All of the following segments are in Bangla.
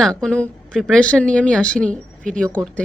না, কোনো প্রিপারেশন নিয়ে আমি আসিনি ভিডিও করতে।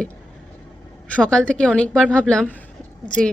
সকাল থেকে অনেকবার ভাবলাম যে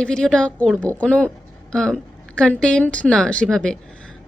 এই ভিডিওটা করব। কোনো কন্টেন্ট না সেভাবে।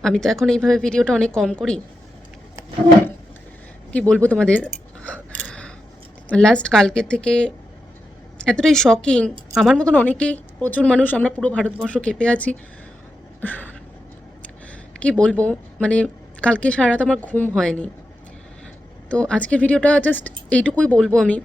আমি তো এখন এইভাবে ভিডিওটা অনেক কম করি। কি বলব তোমাদের? লাস্ট কালকের থেকে এতটাই শকিং আমার মতন অনেকেই প্রচুর মানুষ আমরা পুরো ভারতবর্ষ কেঁপে আছি। কি বলব? মানে কালকে সারা রাত আমার ঘুম হয়নি। তো আজকের ভিডিওটা জাস্ট এইটুকুই বলব আমি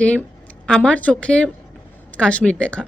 যে আমার চোখে কাশ্মীর দেখা।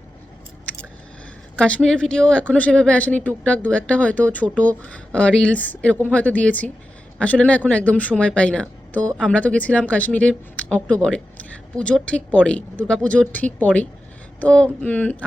কাশ্মীরের ভিডিও এখনও সেভাবে আসেনি, টুকটাক দু একটা হয়তো ছোট রিলস এরকম হয়তো দিয়েছি। আসলে না, এখন একদম সময় পাই না। তো আমরা তো গেছিলাম কাশ্মীরে অক্টোবরে। পুজোর ঠিক পরেই পুজোর ঠিক পরেই। তো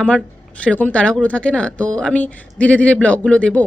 আমার সেরকম তাড়াহুড়ো থাকে না, তো আমি ধীরে ধীরে ব্লগগুলো দেবো।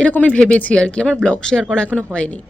এরকমই ভেবেছি আর কি। আমার ব্লগ শেয়ার করা এখনও হয়নি।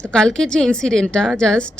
তো কালকের যে ইনসিডেন্টটা জাস্ট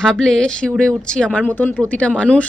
ভাবলে শিউরে উঠছি আমার মতন প্রতিটা মানুষ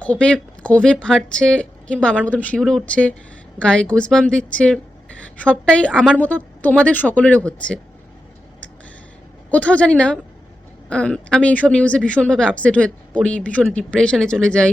ক্ষোভে ক্ষোভে ফাটছে কিংবা আমার মতন শিউরে উঠছে গায়ে গুজবাম দিচ্ছে সবটাই আমার মতো তোমাদের সকলেরও হচ্ছে। কোথাও জানি না আম, এইসব নিউজে ভীষণভাবে আপসেট হয়ে পড়ি ভীষণ ডিপ্রেশনে চলে যাই।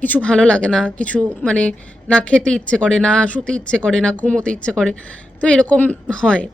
কিছু ভালো লাগে না কিছু মানে না খেতে ইচ্ছে করে না শুতে ইচ্ছে করে না ঘুমোতে ইচ্ছে করে তো এরকম হয়।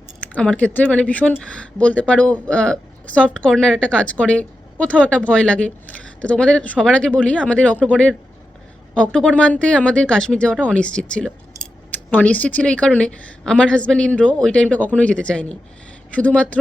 আমার ক্ষেত্রে মানে ভীষণ বলতে পারো সফট কর্নার একটা কাজ করে, কোথাও একটা ভয় লাগে। তো তোমাদের সবার আগে বলি, আমাদের অক্টোবরের, অক্টোবর মান্থে আমাদের কাশ্মীর যাওয়াটা অনিশ্চিত ছিল। অনিশ্চিত ছিল এই কারণে আমার হাজব্যান্ড ইন্দ্র ওই টাইমটা কখনোই যেতে চায়নি। শুধুমাত্র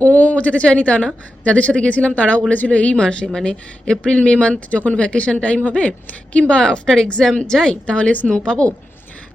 ও যেতে চায়নি তা না, যাদের সাথে গেছিলাম তারাও বলেছিল এই মাসে মানে এপ্রিল মে মান্থ যখন ভ্যাকেশন টাইম হবে, কিংবা আফটার এক্সাম যাই তাহলে স্নো পাবো।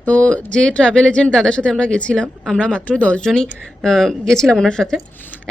তো যে ট্রাভেল এজেন্ট দাদার সাথে আমরা গেছিলাম, আমরা মাত্র দশজনই গেছিলাম ওনার সাথে।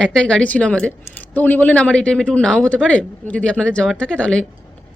একটাই গাড়ি ছিল আমাদের। তো উনি বললেন, আমার এই টাইমে ট্যুর নাও হতে পারে। যদি আপনাদের যাওয়ার থাকে, তাহলে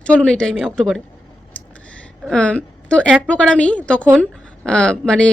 চলুন এই টাইমে অক্টোবরে। তো এক প্রকার আমি তখন মানে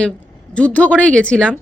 যুদ্ধ করেই গেছিলাম।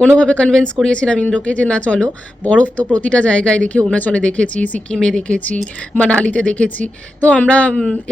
কোনোভাবে কনভিন্স করিয়েছিলাম ইন্দ্রকে যে, না, চলো। বরফ তো প্রতিটা জায়গায় দেখি, অরুণাচলে দেখেছি, সিকিমে দেখেছি, মানালিতে দেখেছি। তো আমরা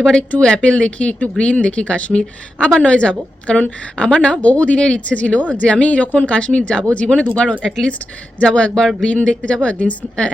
এবার একটু অ্যাপেল দেখি, একটু গ্রিন দেখি কাশ্মীর। আবার নয় যাব, কারণ আমার না বহু দিনের ইচ্ছে ছিল যে, আমি যখন কাশ্মীর যাব, জীবনে দুবার অ্যাটলিস্ট যাব, একবার গ্রিন দেখতে যাব, একদিন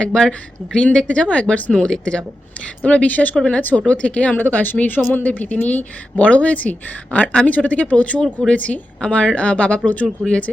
একবার গ্রিন দেখতে যাব, একবার স্নো দেখতে যাব। তোমরা বিশ্বাস করবে না, ছোট থেকে আমরা তো কাশ্মীর সম্বন্ধে ভীতি নিয়েই বড় হয়েছি। আর আমি ছোট থেকে প্রচুর ঘুরেছি, আমার বাবা প্রচুর ঘুরিয়েছে।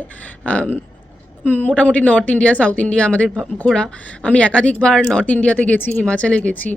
মোটামুটি নর্থ ইন্ডিয়া, সাউথ ইন্ডিয়া আমাদের ঘোরা। আমি একাধিকবার নর্থ ইন্ডিয়াতে গেছি, হিমাচলে গেছি।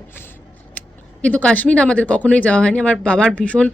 কিন্তু কাশ্মীর আমাদের কখনোই যাওয়া হয়নি। আমার বাবার ভীষণ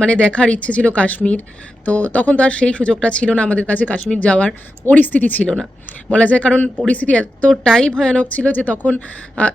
মানে দেখার ইচ্ছে ছিল কাশ্মীর। তো তখন তো আর সেই সুযোগটা ছিল না আমাদের কাছে কাশ্মীর যাওয়ার। পরিস্থিতি ছিল না। বলা যায় কারণ পরিস্থিতি এতটাই ভয়ানক ছিল যে তখন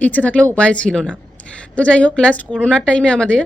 ইচ্ছে থাকলেও উপায় ছিল না। তো যাই হোক লাস্ট করোনার টাইমে আমাদের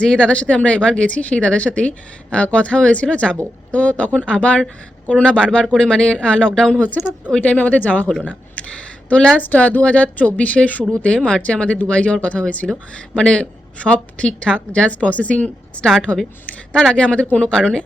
যে দাদার সাথে আমরা এবার গেছি, সেই দাদার সাথেই কথা হয়েছিল যাব। তো তখন আবার করোনা বারবার করে মানে লকডাউন হচ্ছে, তো ওই টাইমে আমাদের যাওয়া হলো না। তো লাস্ট দু হাজার চব্বিশের শুরুতে, মার্চে আমাদের দুবাই যাওয়ার কথা হয়েছিল। মানে সব ঠিকঠাক জাস্ট প্রসেসিং স্টার্ট হবে। তার আগে আমাদের কোনো কারণে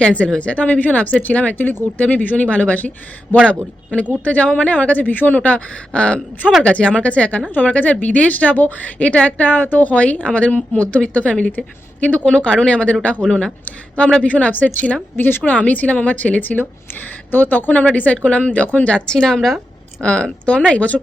ক্যান্সেল হয়ে যায়। তো আমি ভীষণ আপসেট ছিলাম। অ্যাকচুয়ালি ঘুরতে আমি ভীষণই ভালোবাসি বরাবরই। মানে ঘুরতে যাওয়া মানে আমার কাছে ভীষণ ওটা সবার কাছে, আমার কাছে একা না, সবার কাছে আর বিদেশ যাব, এটা একটা তো হয়ই আমাদের মধ্যবিত্ত ফ্যামিলিতে কিন্তু কোনো কারণে আমাদের ওটা হলো না। তো আমরা ভীষণ আপসেট ছিলাম। বিশেষ করে আমি ছিলাম, আমার ছেলে ছিল। তো তখন আমরা ডিসাইড করলাম, যখন যাচ্ছি না আমরা তো আমরা এই বছর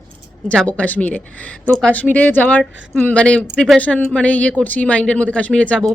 যাব কাশ্মীরে। তো কাশ্মীরে যাওয়ার মানে প্রিপারেশান মানে ইয়ে করছি, মাইন্ডের মধ্যে কাশ্মীরে যাব।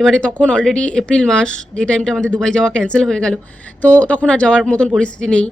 এবারে তখন অলরেডি এপ্রিল মাস, যে টাইমটা আমাদের দুবাই যাওয়া ক্যান্সেল হয়ে গেল। তো তখন আর যাওয়ার মতন পরিস্থিতি নেই।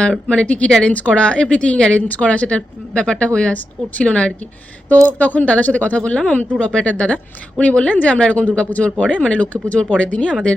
আর মানে টিকিট অ্যারেঞ্জ করা এভরিথিং অ্যারেঞ্জ করা, সেটার ব্যাপারটা হয়ে আস, উঠছিল না আর কি। তো তখন দাদার সাথে কথা বললাম ট্যুর অপারেটার দাদা। উনি বললেন যে, আমরা এরকম দুর্গাপুজোর পরে মানে লক্ষ্মী পুজোর পরের দিনই আমাদের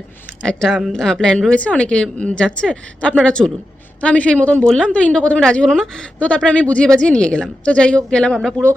একটা প্ল্যান রয়েছে, অনেকে যাচ্ছে। তো আপনারা চলুন। তো আমি সেই মতন বললাম, তো ইন্দ্র প্রথমে রাজি হলো না। তো তারপরে আমি বুঝিয়ে বাজিয়ে নিয়ে গেলাম। তো যাই হোক, গেলাম আমরা পুরো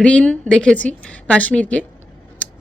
গ্রিন দেখেছি কাশ্মীরকে।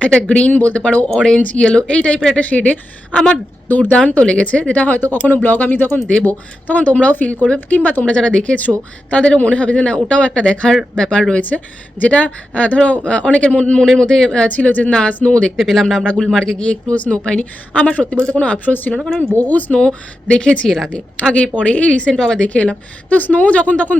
একটা গ্রিন বলতে পারো অরেঞ্জ ইয়েলো এই টাইপের একটা শেডে আমার দুর্দান্ত লেগেছে। যেটা হয়তো কখনো ব্লগ আমি যখন দেব, তখন তোমরাও ফিল করবে কিংবা তোমরা যারা দেখেছ, তাদেরও মনে হবে যে না, ওটাও একটা দেখার ব্যাপার রয়েছে। যেটা ধরো অনেকের মন- মনের মধ্যে ছিল যে না স্নো দেখতে পেলাম না, আমরা গুলমার্গে গিয়ে একটুও স্নো পাইনি। আমার সত্যি বলতে কোনো আফসোস ছিল না, কারণ আমি বহু স্নো দেখেছি এর আগে। আগে, পরে, এই রিসেন্টও আবার দেখে এলাম। তো স্নো যখন তখন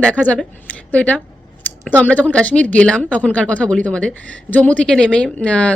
দেখা যাবে। তো এটা তো আমরা যখন কাশ্মীর গেলাম, তখনকার কথা বলি তোমাদের, জম্মু থেকে নেমে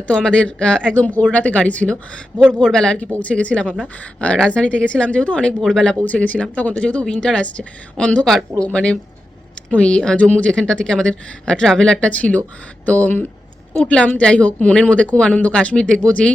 তো আমাদের একদম ভোর রাতে গাড়ি ছিল। ভোর ভোরবেলা আর কি পৌঁছে গেছিলাম আমরা। রাজধানীতে গেছিলাম যেহেতু অনেক ভোরবেলা পৌঁছে গেছিলাম। তখন তো যেহেতু উইন্টার আসছে, অন্ধকার পুরো মানে ওই জম্মু যেখানটা থেকে আমাদের ট্রাভেলারটা ছিল। তো উঠলাম, যাই হোক, মনের মধ্যে খুব আনন্দ। কাশ্মীর দেখব যেই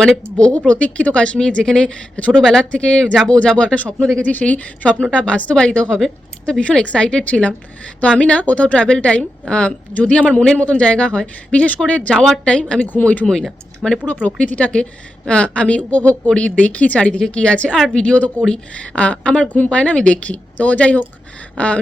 মানে বহু প্রতীক্ষিত কাশ্মীর, যেখানে ছোটোবেলার থেকে যাব যাব একটা স্বপ্ন দেখেছি, সেই স্বপ্নটা বাস্তবায়িত হবে। তো ভীষণ এক্সাইটেড ছিলাম। তো আমি না কোথাও ট্রাভেল টাইম যদি আমার মনের মতন জায়গা হয়, বিশেষ করে যাওয়ার টাইম আমি ঘুমোই ঠুমোই না। মানে পুরো প্রকৃতিটাকে আমি উপভোগ করি, দেখি চারিদিকে কী আছে, আর ভিডিও তো করি। আমার ঘুম পায় না, আমি দেখি। তো যাই হোক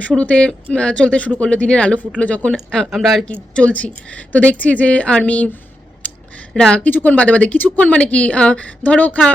শুরুতে চলতে শুরু করল, দিনের আলো ফুটলো যখন আমরা আর কি চলছি। তো দেখছি যে আর্মি রা কিছুক্ষণ বাদে বাদে, কিছুক্ষণ মানে কি ধরো খা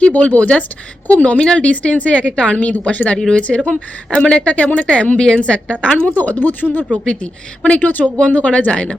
কি বলব? জাস্ট খুব নমিনাল ডিস্টেন্সে এক একটা আর্মি দুপাশে দাঁড়িয়ে রয়েছে। এরকম মানে একটা কেমন একটা অ্যাম্বিয়েন্স একটা। তার মধ্যে অদ্ভুত সুন্দর প্রকৃতি। মানে একটু চোখ বন্ধ করা যায় না।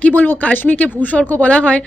কি বলব? কাশ্মীরকে ভূস্বর্গ বলা হয়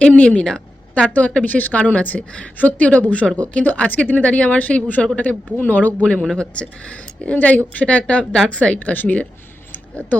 এমনি এমনি না। তার তো একটা বিশেষ কারণ আছে। সত্যি ওটা ভূস্বর্গ। কিন্তু আজকের দিনে দাঁড়িয়ে আমার সেই ভূস্বর্গটাকে ভূ নরক বলে মনে হচ্ছে। যাই হোক, সেটা একটা ডার্ক সাইড কাশ্মীরের। তো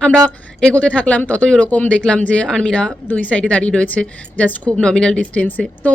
আমরা এগোতে থাকলাম ততই ওরকম দেখলাম যে আর্মিরা দুই সাইডে দাঁড়িয়ে রয়েছে জাস্ট খুব নমিনাল ডিস্টেন্সে তো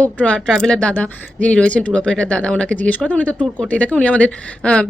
ট্রাভেলার দাদা যিনি রয়েছেন ট্যুর অপারেটার দাদা ওনাকে জিজ্ঞেস করতে উনি তো ট্যুর করতেই থাকে উনি আমাদের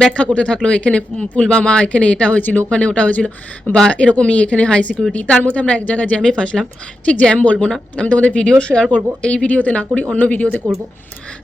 ব্যাখ্যা করতে থাকল এখানে পুলবামা এখানে এটা হয়েছিল ওখানে ওটা হয়েছিল বা এরকমই এখানে হাই সিকিউরিটি তার মধ্যে আমরা এক জায়গায় জ্যামে ফাঁসলাম। ঠিক জ্যাম বলব না আমি তোমাদের ভিডিও শেয়ার করব এই ভিডিওতে না করি অন্য ভিডিওতে করব।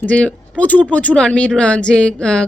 যে প্রচুর প্রচুর আর্মির যে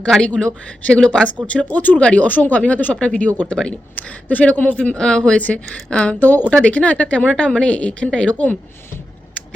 গাড়িগুলো সেগুলো পাস করছিল প্রচুর গাড়ি অসংখ্য আমি হয়তো সবটা ভিডিও করতে পারিনি। তো সেরকমও আহ, হয়েছে। তো ওটা দেখে না একটা কেমন একটা মানে এখানটা এরকম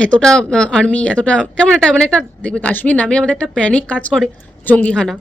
এতটা আর্মি এতটা কেমন একটা মানে একটা দেখবে কাশ্মীর নামে আমাদের একটা প্যানিক কাজ করে জঙ্গিহানা।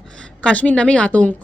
কাশ্মীর নামেই আতঙ্ক,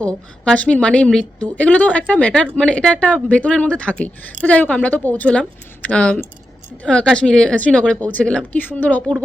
কাশ্মীর মানেই মৃত্যু, এগুলো তো একটা ম্যাটার মানে এটা একটা ভেতরের মধ্যে থাকেই। তো যাই হোক, আমরা তো পৌঁছলাম কাশ্মীরে শ্রীনগরে পৌঁছে গেলাম। কি সুন্দর, অপূর্ব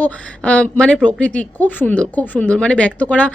মানে প্রকৃতি, খুব সুন্দর খুব সুন্দর মানে ব্যক্ত করা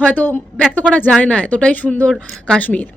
হয়তো ব্যক্ত করা যায় না এতটাই সুন্দর কাশ্মীর।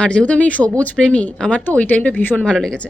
আর যেহেতু আমি সবুজ প্রেমী, আমার তো ওই টাইমটা ভীষণ ভালো লেগেছে।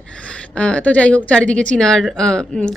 তো যাই হোক, চারিদিকে চিনার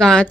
গাছ,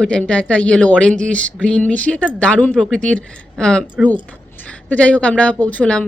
ওই টাইমটা একটা ইয়েলো অরেঞ্জিশ গ্রিন মিশিয়ে একটা দারুণ প্রকৃতির রূপ। তো যাই হোক, আমরা পৌঁছলাম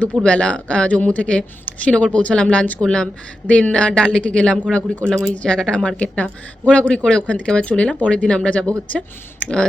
দুপুরবেলা জম্মু থেকে শ্রীনগর পৌঁছালাম লাঞ্চ করলাম দেন ডাল লেকে গেলাম, ঘোরাঘুরি করলাম ওই জায়গাটা মার্কেটটা ঘোরাঘুরি করে ওখান থেকে আবার চলে এলাম, পরের দিন আমরা যাব হচ্ছে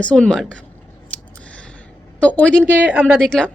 সোনমার্গ। তো ওই দিনকে আমরা দেখলাম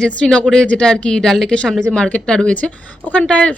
যে শ্রীনগরে যেটা আর কি ডাল লেকের সামনে যে মার্কেটটা রয়েছে, ওখানটায়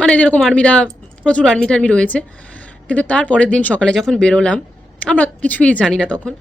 মানে যেরকম আর্মিরা, প্রচুর আর্মি টার্মি রয়েছে। কিন্তু তার পরের দিন সকালে যখন বেরোলাম, আমরা কিছুই জানি না তখন।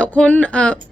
তখন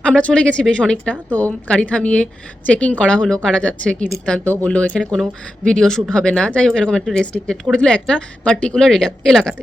আমরা চলে গেছি বেশ অনেকটা। তো গাড়ি থামিয়ে চেকিং করা হলো, কারা যাচ্ছে, কি বৃত্তান্ত, বলল এখানে কোনো ভিডিও শ্যুট হবে না। যাই হোক, এরকম একটু রেস্ট্রিক্টেড করে দিল একটা পার্টিকুলার এলাকাতে।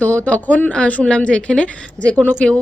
তো তখন শুনলাম যে এখানে যে কোনো কেউ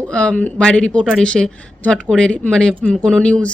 বাইরে রিপোর্টার এসে ঝট করে মানে কোনো নিউজ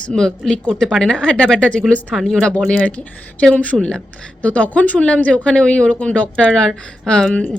লিক করতে পারে না। হ্যাড্ডা ব্যাড্ডা যেগুলো স্থানীয়রা বলে আর কি, সেরকম শুনলাম। তো তখন শুনলাম যে ওখানে ওই ওরকম ডক্টর আর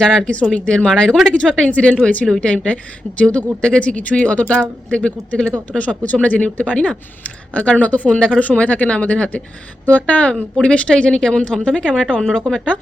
যারা আর কি শ্রমিকদের মারা, এরকম একটা কিছু একটা ইনসিডেন্ট হয়েছিল ওই টাইমটায় যেহেতু ঘুরতে গেছি, কিছুই অতটা দেখবে ঘুরতে গেলে তো অতটা সব কিছু আমরা জেনে উঠতে পারি না। কারণ অত ফোন দেখারও সময় থাকে না আমাদের হাতে। তো একটা পরিবেশটাই জানি কেমন থমথমে, কেমন একটা অন্যরকম একটা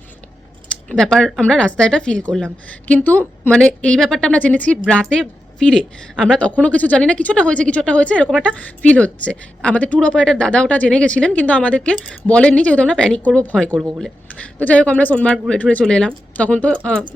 ব্যাপার আমরা রাস্তায় এটা ফিল করলাম। কিন্তু মানে এই ব্যাপারটা আমরা জেনেছি রাতে ফিরে। আমরা তখনও কিছু জানি না, কিছুটা হয়েছে কিছুটা হয়েছে, এরকম একটা ফিল হচ্ছে। আমাদের ট্যুর অপারেটার দাদা ওটা জেনে গেছিলেন, কিন্তু আমাদেরকে বলেননি যেহেতু আমরা প্যানিক করব, ভয় করব বলে। তো যাই হোক, আমরা সোনমার্গ ঘুরে টুরে চলে এলাম। তখন তো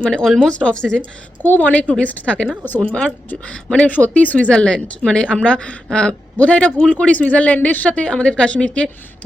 মানে অলমোস্ট অফ সিজন খুব অনেক ট্যুরিস্ট থাকে না? সোনমার্গ মানে সত্যি সুইজারল্যান্ড। মানে আমরা বোধহয় এটা ভুল করি সুইজারল্যান্ডের সাথে আমাদের কাশ্মীরকে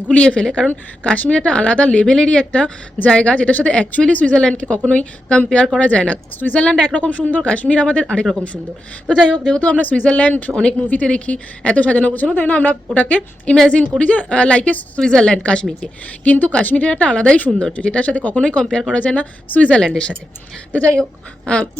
গুলিয়ে ফেলে। কারণ কাশ্মীর একটা আলাদা লেভেলেরই একটা জায়গা, যেটার সাথে অ্যাকচুয়ালি সুইজারল্যান্ডকে কখনোই কম্পেয়ার করা যায় না। সুইজারল্যান্ড একরকম সুন্দর, কাশ্মীর আমাদের আরেক রকম সুন্দর। তো যাই হোক, যেহেতু আমরা সুইজারল্যান্ড অনেক মুভিতে দেখি, এত সাজানো গোছানো, তাই না আমরা ওটাকে ইমাজিন করি যে লাইকে সুইজারল্যান্ড কাশ্মীরকে। কিন্তু কাশ্মীরের একটা আলাদাই সৌন্দর্য, যেটার সাথে কখনোই কম্পেয়ার করা যায় না সুইজারল্যান্ডের সাথে। তো যাই হোক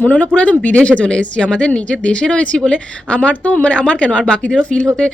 মনে হলো পুরো একদম বিদেশে চলে এসেছি। আমাদের নিজের দেশে রয়েছি বলে আমার তো মানে আমার কেন? আর বাকিদেরও ফিল হতে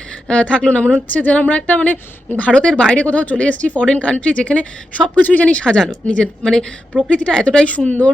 থাকল না। মনে হচ্ছে যেন আমরা একটা মানে ভারতের বাইরে কোথাও চলে এসেছি ফরেন কান্ট্রি যেখানে সব কিছুই জানি সাজানো। নিজের মানে প্রকৃতিটা এতটাই সুন্দর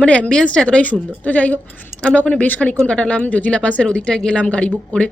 মানে অ্যাম্বিয়েন্সটা এতটাই সুন্দর। তো যাই হোক, আমরা ওখানে বেশ খানিক্ষণ কাটালাম। জজিলা পাসের ওদিকটায় গেলাম, গাড়ি বুক করে।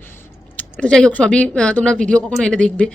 তো যাই হোক, সবই তোমরা ভিডিও কখনো এলে দেখবে।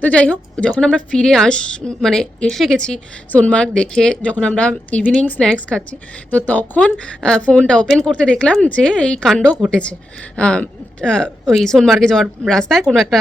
তো যাই হোক, যখন আমরা ফিরে আস মানে এসে গেছি সোনমার্গ দেখে, যখন আমরা ইভিনিং স্ন্যাক্স খাচ্ছি, তো তখন ফোনটা ওপেন করতে দেখলাম যে এই কাণ্ড ঘটেছে। ওই সোনমার্গে যাওয়ার রাস্তায় কোনো একটা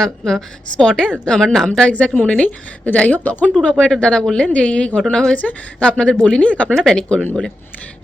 স্পটে আমার নামটা এক্স্যাক্ট মনে নেই। তো যাই হোক, তখন ট্যুর অপারেটর দাদা বললেন যে এই ঘটনা হয়েছে, তো আপনাদের বলিনি, আপনারা প্যানিক করবেন বলে।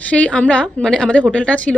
সেই আমরা মানে আমাদের হোটেলটা ছিল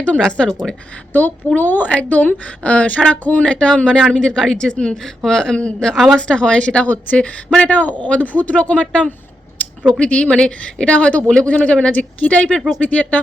একদম রাস্তার উপরে। তো পুরো একদম সারাক্ষণ একটা মানে আর্মিদের গাড়ির যে আওয়াজটা হয় সেটা হচ্ছে। মানে একটা অদ্ভুত রকম একটা প্রকৃতি মানে এটা হয়তো বলে বোঝানো যাবে না যে কী টাইপের প্রকৃতি একটা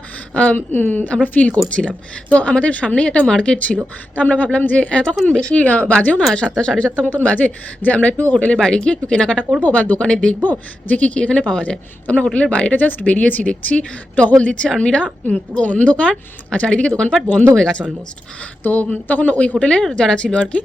আমরা ফিল করছিলাম। তো আমাদের সামনেই একটা মার্কেট ছিল। তো আমরা ভাবলাম যে তখন বেশি বাজেও না, সাতটা, সাড়ে সাতটা মতন বাজে, যে আমরা একটু হোটেলের বাইরে গিয়ে একটু কেনাকাটা করব বা দোকানে দেখব যে কী কী এখানে পাওয়া যায়। আমরা হোটেলের বাইরেটা জাস্ট বেরিয়েছি, দেখছি, টহল দিচ্ছে আর্মিরা পুরো অন্ধকার, আর চারিদিকে দোকানপাট বন্ধ হয়ে গেছে অলমোস্ট তো তখন ওই হোটেলের যারা ছিল আর কি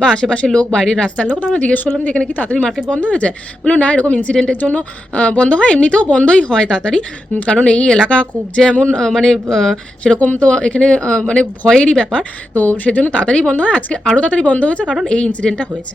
বা আশেপাশের লোক, বাইরের রাস্তার লোক, তো আমরা জিজ্ঞেস করলাম যে এখানে কি তাড়াতাড়ি মার্কেট বন্ধ হয়ে যায়? বলল, না, এরকম ইনসিডেন্টের জন্য বন্ধ হয়, এমনিতেও বন্ধই হয় তাড়াতাড়ি। কারণ এই এলাকা খুব যে এমন মানে সেরকম তো এখানে মানে ভয়েরই ব্যাপার। তো সেজন্য তাড়াতাড়ি বন্ধ হয়। আজকে আরও তাড়াতাড়ি বন্ধ হয়েছে, কারণ এই ইনসিডেন্টটা হয়েছে।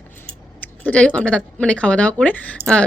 তো যাই হোক, আমরা মানে খাওয়া দাওয়া করে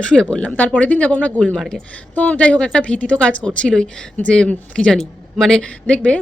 শুয়ে পড়লাম। তারপরের দিন যাব আমরা গুলমার্গে। তো যাই হোক, একটা ভীতি তো কাজ করছিলই যে কি জানি। মানে দেখবে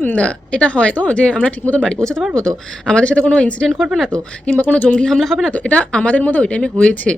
এটা হয় তো যে, আমরা ঠিক মতন বাড়ি পৌঁছাতে পারব তো? আমাদের সাথে কোনো ইনসিডেন্ট ঘটবে না তো? কিংবা কোনো জঙ্গি হামলা হবে না তো? এটা আমাদের মধ্যে ওই টাইমে হয়েছে।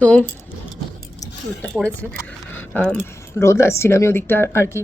তো রোদটা পড়েছে। রোদ আসছিল, আমি ওদিকটা আর কি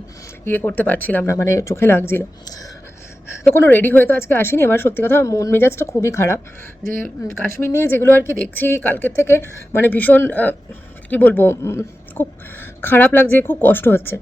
ইয়ে করতে পারছিলাম না মানে চোখে লাগছিল। তো কোনো রেডি হয়ে তো আজকে আসিনি। আমার সত্যি কথা মন মেজাজটা খুবই খারাপ। যে কাশ্মীর নিয়ে যেগুলো আর কি দেখছি, কালকের থেকে মানে ভীষণ কি বলব খুব খারাপ লাগছে, খুব কষ্ট হচ্ছে।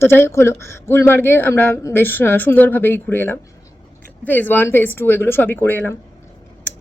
তো যাই হোক হলো, গুলমার্গে আমরা বেশ সুন্দরভাবেই ঘুরে এলাম। ফেজ ওয়ান ফেজ টু এগুলো সবই করে এলাম।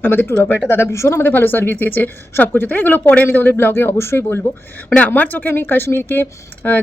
আমাদের ট্যুর অপারেটর দাদা ভীষণ আমাদের ভালো সার্ভিস দিয়েছে সব কিছুতে এগুলো পরে আমি তোমাদের ব্লগে অবশ্যই বলব। মানে আমার চোখে আমি কাশ্মীরকে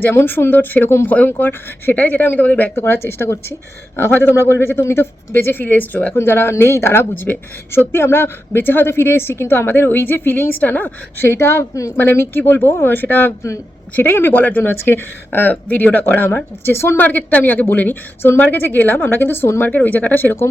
যেমন সুন্দর সেরকম ভয়ঙ্কর সেটাই যেটা আমি তোমাদের ব্যক্ত করার চেষ্টা করছি। হয়তো তোমরা বলবে যে তুমি তো বেঁচে ফিরে এসছো, এখন যারা নেই তারা বুঝবে। সত্যি আমরা বেঁচে হয়তো ফিরে এসেছি, কিন্তু আমাদের ওই যে ফিলিংসটা না, সেইটা মানে আমি কি বলব, সেটা সেটাই আমি বলার জন্য আজকে ভিডিওটা করা আমার। যে সোনমার্কেটটা আমি আগে বলে নিই। সোনমার্গে যে গেলাম, আমরা কিন্তু সোনমার্গের ওই জায়গাটা সেরকম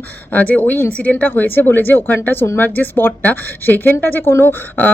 যে ওই ইনসিডেন্টটা হয়েছে বলে যে ওখানটা সোনমার্গ যে স্পটটা সেইখানটা যে কোনো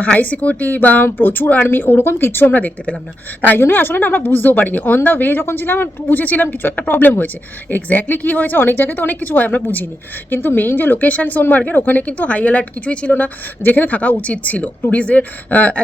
হাই সিকিউরিটি বা প্রচুর আর্মি ওরকম কিছু আমরা দেখতে পেলাম না। তাই জন্যই আসলে না আমরা বুঝতেও পারিনি। অন দ্য ওয়ে যখন ছিলাম, বুঝেছিলাম কিছু একটা প্রবলেম হয়েছে। এক্স্যাক্টলি কী হয়েছে, অনেক জায়গায় তো অনেক কিছু হয়, আমরা বুঝিনি। কিন্তু মেইন যে লোকেশন সোনমার্গের, ওখানে কিন্তু হাই অ্যালার্ট কিছুই ছিল না। যেখানে থাকা উচিত ছিল। ট্যুরিস্টদের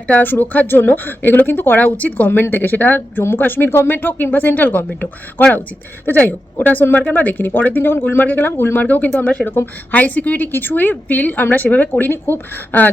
একটা সুরক্ষার জন্য, এগুলো কিন্তু করা উচিত গভর্নমেন্ট থেকে, সেটা জম্মু কাশ্মীর গভর্নমেন্ট হোক কিংবা সেন্ট্রাল গভর্নমেন্ট হোক, করা উচিত। তো যাই হোক, ওটা সোনমার্গে আমরা দেখিনি। পরের দিন যখন গুলমার্গে গেলাম, গুলমার্গেও কিন্তু আমরা সেরকম হাই সিকিউরিটি কিছুই ফিল আমরা সেভাবে করিনি। খুব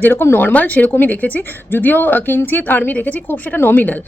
যেরকম নর্মাল সেরকমই দেখেছি। যদিও কিঞ্চিত আর্মি দেখেছি, খুব সেটা নমিনাল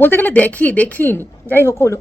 বলতে গেলে দেখি, দেখিনি। যাই হোক, হলো।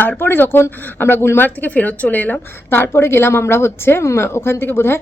তারপরে যখন আমরা গুলমার্গ থেকে ফেরত চলে এলাম, তারপরে গেলাম আমরা হচ্ছে ওখান থেকে বোধ হয়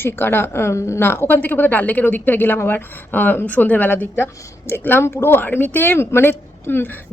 শিকারা না, ওখান থেকে বোধহয় ডাল লেকের ওদিকটায় গেলাম আবার সন্ধ্যেবেলার দিকটা। দেখলাম পুরো আর্মিতে মানে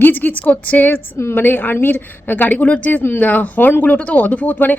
গিজ গিজ করছে মানে আর্মির গাড়িগুলোর যে হর্নগুলো, ওটা তো অদ্ভুত মানে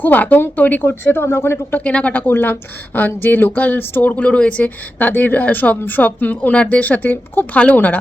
খুব আতঙ্ক তৈরি করছে। তো আমরা ওখানে টুকটাক কেনাকাটা করলাম। যে লোকাল স্টোরগুলো রয়েছে, তাদের সব সব ওনারদের সাথে, খুব ভালো ওনারা।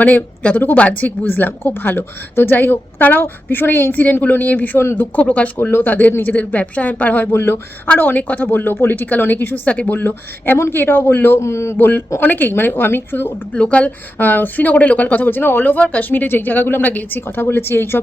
মানে যতটুকু বাহ্যিক বুঝলাম, খুব ভালো। তো যাই হোক, তারাও ভীষণ এই ইনসিডেন্টগুলো নিয়ে ভীষণ দুঃখ প্রকাশ করল, তাদের নিজেদের ব্যবসা হ্যাম্পার হয় বলল আরও অনেক কথা বলল পলিটিক্যাল অনেক ইস্যুস থাকে বলল। এমনকি এটাও বলল বল, অনেকেই মানে আমি শুধু লোকাল শ্রীনগরের লোকাল কথা বলছি না অল ওভার কাশ্মীরে যেই জায়গাগুলো আমরা গেছি, কথা বলেছি, এইসব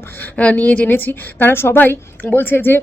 নিয়ে জেনেছি, তারা সবাই বলছে যে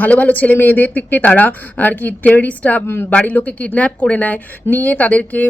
ভালো ভালো ছেলে মেয়েদের থেকে তারা আর কি টেররিস্টরা বাড়ির লোকে কিডন্যাপ করে নেয়, নিয়ে তাদেরকে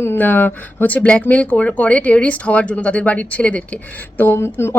হচ্ছে ব্ল্যাকমেল করে টেররিস্ট হওয়ার জন্য তাদের বাড়ির ছেলেদেরকে। তো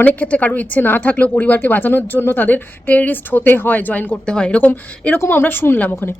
অনেক ক্ষেত্রে কারোর ইচ্ছে না থাকলেও পরিবারকে বাঁচানোর জন্য তাদের টেররিস্ট হতে হয় জয়েন করতে হয়, এরকম এরকম আমরা শুনলাম ওখানে।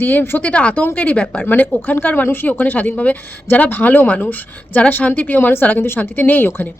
দিয়ে সত্যি এটা আতঙ্কেরই ব্যাপার মানে ওখানকার মানুষই ওখানে স্বাধীনভাবে, যারা ভালো মানুষ, যারা শান্তিপ্রিয় মানুষ, তারা কিন্তু শান্তিতে নেই ওখানে।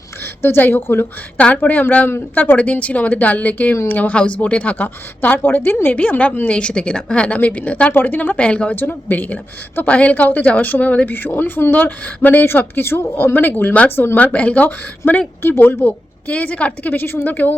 তো যাই হোক হলো, তারপরে আমরা তারপরের দিন ছিল আমাদের ডাল লেকে হাউস বোটে থাকা। তারপরের দিন মেবি আমরা উম, এই সাথে গেলাম। হ্যাঁ না মেবি তারপরের দিন আমরা পেহেলগাঁওয়ের জন্য বেরিয়ে গেলাম। তো পেহেলগাঁওতে যাওয়ার সময় আমাদের ভীষণ সুন্দর মানে সব কিছু মানে গুলমার্গ সোনমার্গ পেহেলগাঁও মানে কি বলব কে যে কার থেকে বেশি সুন্দর কেউ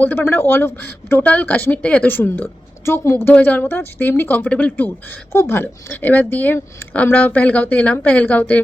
বলতে পারবে না। অল অফ টোটাল কাশ্মীরটাই এত সুন্দর। চোখ মুগ্ধ হয়ে যাওয়ার মতো তেমনি কমফোর্টেবল ট্যুর খুব ভালো। এবার দিয়ে আমরা পেহেলগাঁওতে এলাম। পেহেলগাঁওতে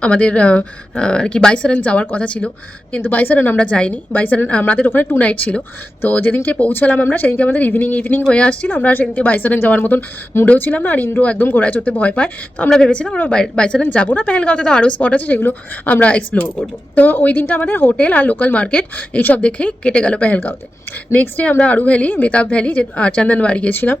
আমাদের আর কি বাইসারেন যাওয়ার কথা ছিল। কিন্তু বাইসারেন আমরা যাইনি। বাইসারেন আমাদের ওখানে টু নাইট ছিল। তো যেদিনকে পৌঁছালাম আমরা, সেদিনকে আমাদের ইভিনিং ইভিনিং হয়ে আসছিল। আমরা সেদিনকে বাইসারেন যাওয়ার মতন মুডেও ছিলাম না, আর ইন্দ্র একদম ঘোড়ায় চড়তে ভয় পায়। তো আমরা ভেবেছিলাম, আমরা বাই- বাইসারেন যাব না। পেহেলগাঁওতে তো আরও স্পট আছে, সেগুলো আমরা এক্সপ্লোর করব। তো ওই দিনটা আমাদের হোটেল আর লোকাল মার্কেট এইসব দেখেই কেটে গেল পেহেলগাঁওতে। নেক্সট ডে আমরা আরু ভ্যালি বেতাব ভ্যালি যে আর চন্দনবাড়ি গিয়েছিলাম।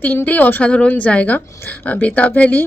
তিনটেই অসাধারণ জায়গা। বেতাব ভ্যালি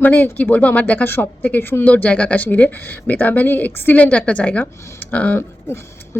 মানে কি বলব, আমার দেখা সব থেকে সুন্দর জায়গা কাশ্মীরের। বেতাব ভ্যালি এক্সিলেন্ট একটা জায়গা।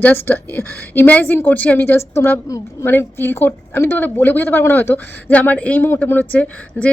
জাস্ট ইমাজিন করছি আমি জাস্ট তোমরা মানে ফিল কর, আমি তোমাদের বলে বোঝাতে পারব না হয়তো, যে আমার এই মুহূর্তে মনে হচ্ছে যে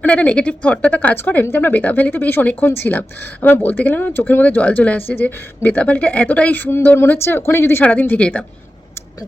মানে একটা নেগেটিভ থটটা একটা কাজ করে, যে আমরা বেতাব ভ্যালিতে বেশ অনেকক্ষণ ছিলাম। আমার বলতে গেলে না, চোখের মধ্যে জল চলে আসছে যে বেতাব ভ্যালিটা এতটাই সুন্দর মনে হচ্ছে, ওখানে যদি সারাদিন থেকে যেতাম।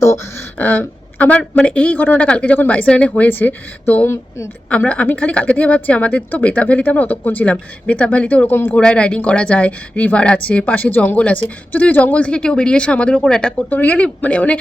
তো আমার মানে এই ঘটনাটা কালকে যখন বাইশ বাইসারানে হয়েছে, তো আমরা, আমি খালি কালকে থেকে ভাবছি, আমাদের তো বেতাব ভ্যালিতে আমরা অতক্ষণ ছিলাম। বেতাব ভ্যালিতে ওরকম ঘোড়ায় রাইডিং করা যায় রিভার আছে, পাশে জঙ্গল আছে। যদি ওই জঙ্গল থেকে কেউ বেরিয়ে এসে আমাদের ওপর অ্যাটাক করতো রিয়েলি মানে মানে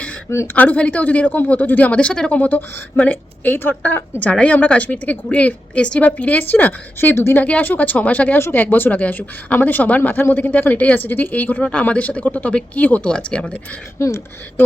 আরু ভ্যালিতেও যদি এরকম হতো, যদি আমাদের সাথে এরকম হতো মানে এই থটটা যারাই আমরা কাশ্মীর থেকে ঘুরে এসছি বা ফিরে এসছি না সেই দুদিন আগে আসুক আর ছ মাস আগে আসুক, এক বছর আগে আসুক, আমাদের সবার মাথার মধ্যে কিন্তু এখন এটাই আছে, যদি এই ঘটনাটা আমাদের সাথে ঘটতো তবে কি হতো আজকে আমাদের? হুম, তো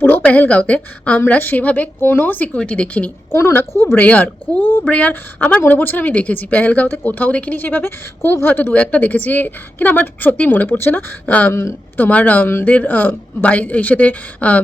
পুরো পেহেলগাঁওতে আমরা সেভাবে কোনো সিকিউরিটি দেখিনি। কোনো না খুব রেয়ার খুব রেয়ার আমার মনে পড়ছে না আমি দেখেছি পেহেলগাঁওতে কোথাও দেখিনি সেভাবে। খুব হয়তো দু একটা দেখেছি কিন্তু আমার সত্যিই মনে পড়ছে না। আম, তোমার আমাদের আহ, বাই এই সাথে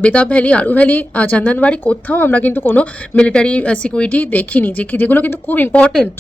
বেতাব ভ্যালি আরু ভ্যালি চন্দনবাড়ি কোথাও আমরা কিন্তু কোনো মিলিটারি সিকিউরিটি দেখিনি। যে যেগুলো কিন্তু খুব ইম্পর্টেন্ট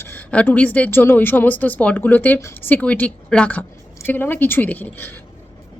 ট্যুরিস্টদের জন্য ওই সমস্ত স্পটগুলোতে সিকিউরিটি রাখা। সেগুলো আমরা কিছুই দেখিনি।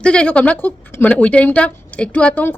তো যাই হোক আমরা খুব মানে ওই টাইমটা একটু আতঙ্ক।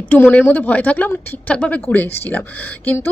একটু মনের মধ্যে ভয় থাকলে আমরা ঠিকঠাকভাবে ঘুরে এসেছিলাম। কিন্তু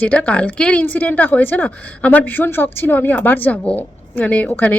যেটা কালকের ইনসিডেন্টটা হয়েছে না, আমার ভীষণ শখ ছিল আমি আবার যাব। মানে ওখানে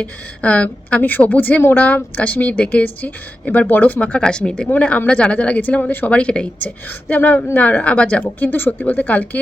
আমি সবুজে মোড়া কাশ্মীর দেখে এসেছি, এবার বরফ মাখা কাশ্মীর দেখব। মানে আমরা যারা যারা গেছিলাম, আমাদের সবারই সেটা ইচ্ছে যে আমরা না, আবার যাব। কিন্তু সত্যি বলতে কালকে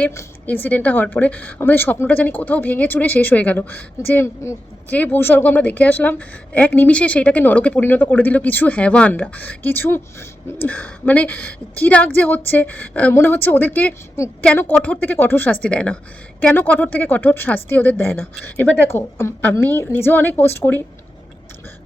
ইনসিডেন্টটা হওয়ার পরে আমাদের স্বপ্নটা জানি কোথাও ভেঙে চুরে শেষ হয়ে গেল। যে যে ভূস্বর্গ আমরা দেখে আসলাম, এক নিমিষে সেইটাকে নরকে পরিণত করে দিল কিছু হ্যাভানরা কিছু মানে কী রাগ যে হচ্ছে মনে হচ্ছে ওদেরকে কেন কঠোর থেকে কঠোর শাস্তি দেয় না? কেন কঠোর থেকে কঠোর শাস্তি ওদের দেয় না? এবার দেখো, আমি নিজেও অনেক পোস্ট করি,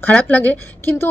খারাপ লাগে, কিন্তু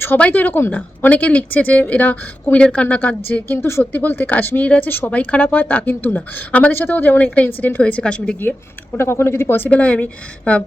সবাই তো এরকম না। অনেকে লিখছে যে এরা কুমিরের কান্না কাঁদছে, কিন্তু সত্যি বলতে কাশ্মীরিরা যে সবাই খারাপ হয় তা কিন্তু না। আমাদের সাথেও যেমন একটা ইনসিডেন্ট হয়েছে কাশ্মীরে গিয়ে, ওটা কখনো যদি পসিবল হয় আমি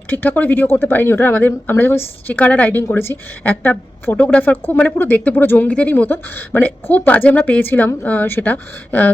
ঠিকঠাক করে ভিডিও করতে পারিনি ওটা আমাদের, আমরা যখন শিকারা রাইডিং করেছি, একটা ফটোগ্রাফার খুব মানে পুরো দেখতে পুরো জঙ্গিদেরই মতন মানে খুব বাজে আমরা পেয়েছিলাম সেটা।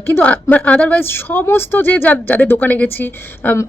কিন্তু আদারওয়াইজ সমস্ত যে যা- যাদের দোকানে গেছি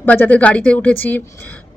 বা যাদের গাড়িতে উঠেছি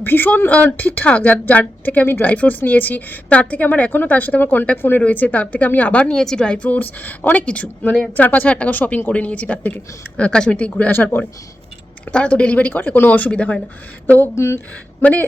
ভীষণ ঠিকঠাক। যার যার থেকে আমি ড্রাই ফ্রুটস নিয়েছি, তার থেকে আমার এখনও তার সাথে আমার কন্ট্যাক্ট ফোনে রয়েছে, তার থেকে আমি আবার নিয়েছি ড্রাই ফ্রুটস অনেক কিছু। মানে চার পাঁচ হাজার টাকা শপিং করে নিয়েছি তার থেকে কাশ্মীর থেকে ঘুরে আসার পরে। তারা তো ডেলিভারি করে, কোনো অসুবিধা হয় না। তো মানে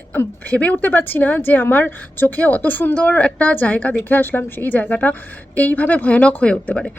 ভেবে উঠতে পারছি না যে আমার চোখে অত সুন্দর একটা জায়গা দেখে আসলাম, সেই জায়গাটা এইভাবে ভয়ানক হয়ে উঠতে পারে।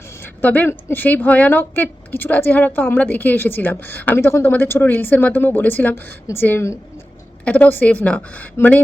তবে সেই ভয়ানককে কিছুটা চেহারা তো আমরা দেখে এসেছিলাম। আমি তখন তোমাদের ছোট রিলসের মাধ্যমেও বলেছিলাম যে এতটাও সেফ না। মানে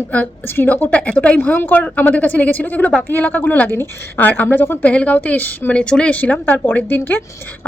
শ্রীনগরটা এতটাই ভয়ঙ্কর আমাদের কাছে লেগেছিল যেগুলো বাকি এলাকাগুলো লাগেনি। আর আমরা যখন পেহেলগাঁওতে এস মানে চলে এসেছিলাম, তার পরের দিনকে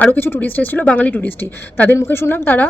আরও কিছু ট্যুরিস্ট এসেছিল, বাঙালি ট্যুরিস্টই তাদের মুখে শুনলাম তারা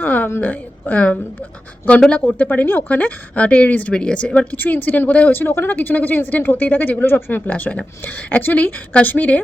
গন্ডোলা করতে পারেনি, ওখানে টেরিস্ট বেরিয়েছে। এবার কিছু ইনসিডেন্ট বোধহয় হয়েছিল, ওখানে না কিছু না কিছু ইনসিডেন্ট হতেই থাকে, যেগুলো সবসময় ফ্ল্যাশ হয় না। অ্যাকচুয়ালি কাশ্মীরে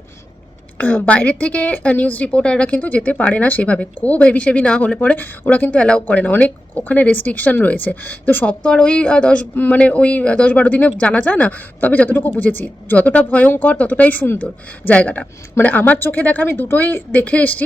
বাইরের থেকে নিউজ রিপোর্টাররা কিন্তু যেতে পারে না সেভাবে। খুব হেভি সেভি না হলে পরে ওরা কিন্তু অ্যালাউ করে না। অনেক ওখানে রেস্ট্রিকশন রয়েছে। তো সব তো আর ওই দশ মানে ওই দশ বারো দিনে জানা যায় না। তবে যতটুকু বুঝেছি, যতটা ভয়ঙ্কর ততটাই সুন্দর জায়গাটা। মানে আমার চোখে দেখা আমি দুটোই দেখে এসছি।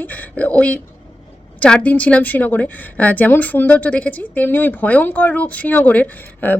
ওই চার দিন ছিলাম শ্রীনগরে যেমন সৌন্দর্য দেখেছি, তেমনি ওই ভয়ঙ্কর রূপ শ্রীনগরের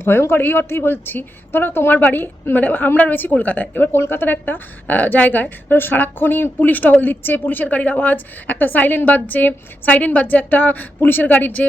ভয়ঙ্কর এই অর্থেই বলছি, ধরো তোমার বাড়ি মানে আমরা রয়েছি কলকাতায়, এবার কলকাতার একটা জায়গায়, ধরো সারাক্ষণই পুলিশ টহল দিচ্ছে, পুলিশের গাড়ির আওয়াজ, একটা সাইরেন বাজছে সাইরেন বাজছে একটা পুলিশের গাড়ির যে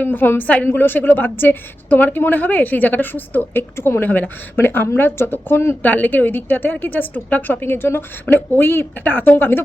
সাইরেনগুলো সেগুলো বাজছে, তোমার কি মনে হবে? সেই জায়গাটা সুস্থ, একটুকু মনে হবে না। মানে আমরা যতক্ষণ ডাল লেকের ওই দিকটাতে আর কি জাস্ট টুকটাক শপিংয়ের জন্য মানে ওই একটা আতঙ্ক, আমি তো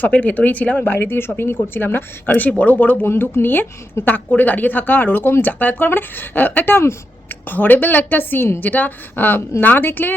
শপের ভেতরেই ছিলাম বাইরে দিয়ে শপিংই করছিলাম না, কারণ সেই বড় বড় বন্দুক নিয়ে তাক করে দাঁড়িয়ে থাকা আর ওরকম যাতায়াত করা মানে একটা হরেবল একটা সিন যেটা না দেখলে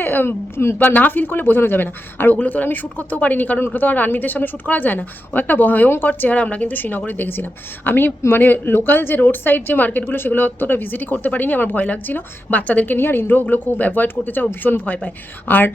বা না ফিল করলে বোঝানো যাবে না। আর ওগুলো তো আমি শ্যুট করতেও পারিনি, কারণ ওটা তো আর আর্মিদের সামনে শ্যুট করা যায় না। ও একটা ভয়ঙ্কর চেহারা আমরা কিন্তু শ্রীনগরে দেখেছিলাম। আমি মানে লোকাল যে রোড সাইড যে মার্কেটগুলো সেগুলো অতটা ভিজিটই করতে পারিনি, আমার ভয় লাগছিল। বাচ্চাদেরকে নিয়ে আর ইন্দ্র ওগুলো খুব অ্যাভয়েড করতে চাও ভীষণ ভয় পায়। আর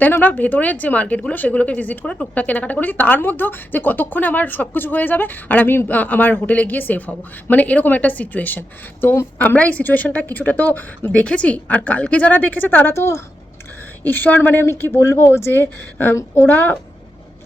দেন আমরা ভেতরের যে মার্কেটগুলো সেগুলোকে ভিজিট করে টুকটাক কেনাকাটা করেছি। তার মধ্যেও যে কতক্ষণে আমার সব কিছু হয়ে যাবে, আর আমি আমার হোটেলে গিয়ে সেফ হব। মানে এরকম একটা সিচুয়েশন তো আমরা এই সিচুয়েশনটা কিছুটা তো দেখেছি আর কালকে যারা দেখেছে তারা তো ঈশ্বর মানে আমি কি বলব যে ওরা,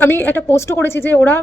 আমি একটা পোস্টও করেছি যে ওরা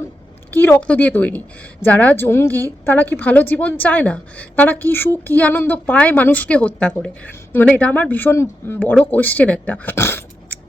কি রক্ত দিয়ে তৈরি। যারা জঙ্গি, তারা কি ভালো জীবন চায় না? তারা কি সুখ, কী আনন্দ পায় মানুষকে হত্যা করে? মানে এটা আমার ভীষণ বড় কোশ্চেন একটা।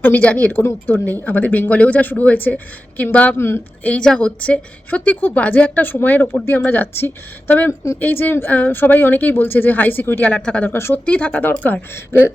আমি জানি এর কোনো উত্তর নেই। আমাদের বেঙ্গলেও যা শুরু হয়েছে কিংবা এই যা হচ্ছে, সত্যি খুব বাজে একটা সময়ের ওপর দিয়ে আমরা যাচ্ছি। তবে এই যে সবাই অনেকেই বলছে যে হাই সিকিউরিটি অ্যালার্ট থাকা দরকার। সত্যিই থাকা দরকার।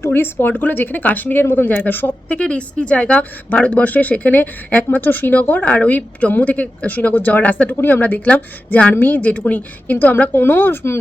ট্যুরিস্ট স্পটগুলো যেখানে কাশ্মীরের মতন জায়গা সব থেকে রিস্কি জায়গা ভারতবর্ষে সেখানে একমাত্র শ্রীনগর আর ওই জম্মু থেকে শ্রীনগর যাওয়ার রাস্তাটুকুনি আমরা দেখলাম। যে আর্মি যেটুকুনি। কিন্তু আমরা কোনো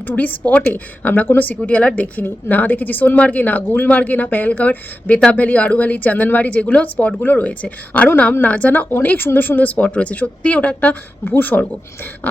ট্যুরিস্ট স্পটে আমরা কোনো সিকিউরিটি অ্যালার্ট দেখিনি। না দেখেছি সোনমার্গে, না গুলমার্গে, না পেহেলগাঁওয়ের, বেতাব ভ্যালি, আরু ভ্যালি, চন্দনবাড়ি যেগুলো স্পটগুলো রয়েছে। আরও নাম না জানা অনেক সুন্দর সুন্দর স্পট রয়েছে। সত্যি ওটা একটা ভূস্বর্গ।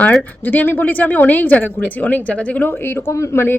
আর যদি আমি বলি যে আমি অনেক জায়গা ঘুরেছি, অনেক জায়গা যেগুলো এইরকম মানে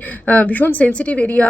ভীষণ সেন্সিটিভ এরিয়া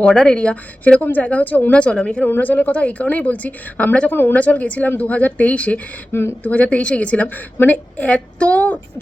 বর্ডার এরিয়া সেরকম জায়গা হচ্ছে অরুণাচল। আমি এখানে অরুণাচলের কথা এই কারণেই বলছি, আমরা যখন অরুণাচল গেছিলাম দু হাজার তেইশে দু হাজার তেইশে গেছিলাম মানে এত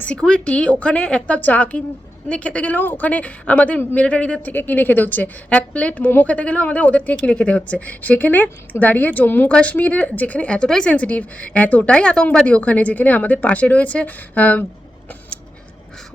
সিকিউরিটি ওখানে এক কাপ চা কিনে খেতে গেলেও ওখানে আমাদের মিলিটারিদের থেকে কিনে খেতে হচ্ছে। এক প্লেট মোমো খেতে গেলেও আমাদের ওদের থেকে কিনে খেতে হচ্ছে। সেখানে দাঁড়িয়ে জম্মু কাশ্মীরের যেখানে এতটাই সেন্সিটিভ এতটাই আতঙ্কবাদী ওখানে, যেখানে আমাদের পাশে রয়েছে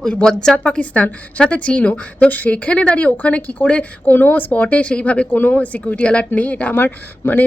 ওই বজ্জাত পাকিস্তান, সাথে চীনও। তো সেখানে দাঁড়িয়ে ওখানে কি করে কোনো স্পটে সেইভাবে কোনো সিকিউরিটি অ্যালার্ট নেই, এটা আমার মানে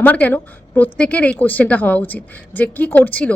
আমার কেন? প্রত্যেকের এই কোশ্চেনটা হওয়া উচিত। যে কি করছিল?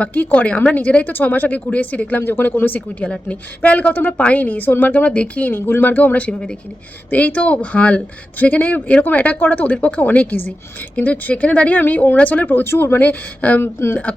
বা কী করে? আমরা নিজেরাই তো ছ মাস আগে ঘুরে এসেছি, দেখলাম যে ওখানে কোনো সিকিউরিটি অ্যালার্ট নেই। পেহেলগাঁও তো আমরা পাইনি সোনমার্গে আমরা দেখিনি গুলমার্গেও আমরা সেভাবে দেখিনি। তো এই তো হাল। সেখানে এরকম অ্যাটাক করা তো ওদের পক্ষে অনেক ইজি কিন্তু সেখানে দাঁড়িয়ে আমি অরুণাচলের প্রচুর মানে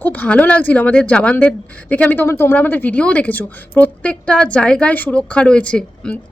খুব ভালো লাগছিল আমাদের জওয়ানদের দেখে। আমি তোমার, তোমরা আমাদের ভিডিওও দেখেছ। প্রত্যেকটা জায়গায় সুরক্ষা রয়েছে।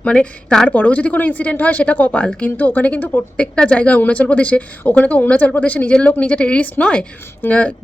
মানে তারপরেও যদি কোনো ইনসিডেন্ট হয় সেটা কপাল। কিন্তু ওখানে কিন্তু প্রত্যেকটা জায়গায় অরুণাচল প্রদেশে, ওখানে তো অরুণাচল প্রদেশে নিজের লোক নিজে টেরিস্ট নয়।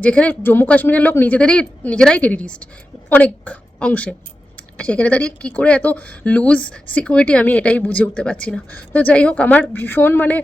যেখানে জম্মু কাশ্মীরের লোক নিজেদেরই নিজেরাই নিজেরাই টেরিস্ট অনেক অংশে। সেখানে দাঁড়িয়ে কী করে এত লুজ সিকিউরিটি আমি এটাই বুঝে উঠতে পারছি না। তো যাই হোক, আমার ভীষণ মানে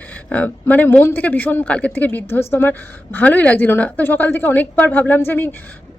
মানে মন থেকে ভীষণ কালকের থেকে বিধ্বস্ত। আমার ভালোই লাগছিল না। তো সকাল থেকে অনেকবার ভাবলাম যে আমি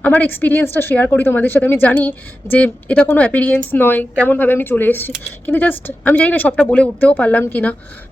আমার এক্সপিরিয়েন্সটা শেয়ার করি তোমাদের সাথে। আমি জানি যে এটা কোনো অ্যাপিরিয়েন্স নয়, কেমনভাবে আমি চলে এসেছি। কিন্তু জাস্ট আমি জানি না সবটা বলে উঠতেও পারলাম কি না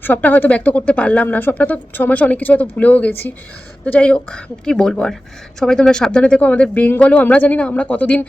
সবটা হয়তো ব্যক্ত করতে পারলাম না। সবটা তো ছ মাসে অনেক কিছু হয়তো ভুলেও গেছি। তো যাই হোক, কী বলব আর? সবাই তোমরা সাবধানে থেকো। আমাদের বেঙ্গলেও আমরা জানি না আমরা কতদিন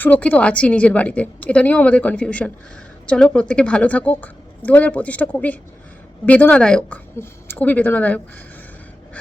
সুরক্ষিত আছি নিজের বাড়িতে। এটা নিয়েও আমাদের কনফিউশন চলো, প্রত্যেকে ভালো থাকুক। দু হাজার পঁচিশটা খুবই বেদনাদায়ক। খুবই বেদনাদায়ক।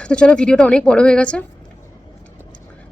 তো চলো ভিডিওটা অনেক বড় হয়ে গেছে।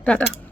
better.